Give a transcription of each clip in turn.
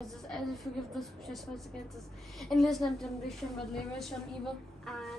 us and forgive us for trespass against us. And lead us not temptation, but deliver us from evil.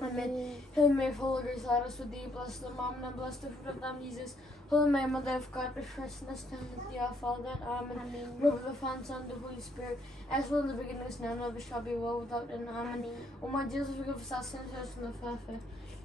Amen. Hail Mary, full of grace, God is with thee. Blessed the mom and blessed the fruit of thy womb, Jesus. Holy Mary, Mother of God, for us sinners, now and at the hour of our death. Amen. Amen. Lord of the Father, Son, and the Holy Spirit, as well in the beginning, is now, and ever shall be, world without end. Amen. O my Jesus, forgive us our sins, us from the fire of hell.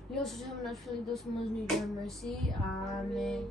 Lead us to heaven, and fill those who most need your mercy. Amen.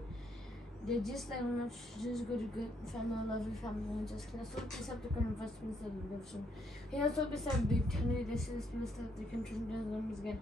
They just like much just good good family lovely family and just can also be up to investments and redemption. He also be some big tenure this is list of the country and again.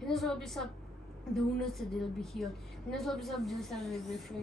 He also be some the wounded said they'll be healed. And also be some just and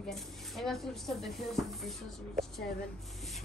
again. And also be some the fears and this was reached heaven.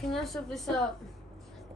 Can also be some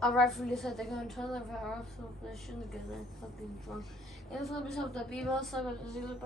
a rightfully said they're going to turn the our affliction together, helping strong. And also be some the people said that the zero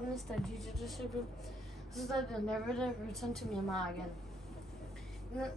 this that they'll never return to Myanmar again. And then-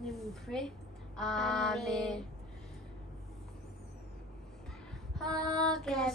Let me pray. Amen.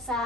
Sa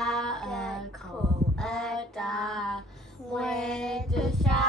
a ko a da Mwe de sha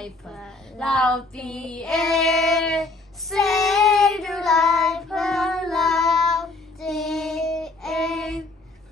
du lai pa lao ti e se du lai pa lao ti e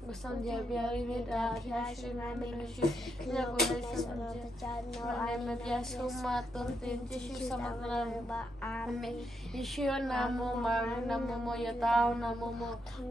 Bersama dia biar ini dah biasa nama nusu kita boleh sama Nama biasa matun tinci sama terang Amin. Yeshua namo maru namo mo yatao namo mo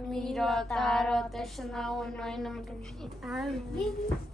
miro taro tesna onoi namo Amin.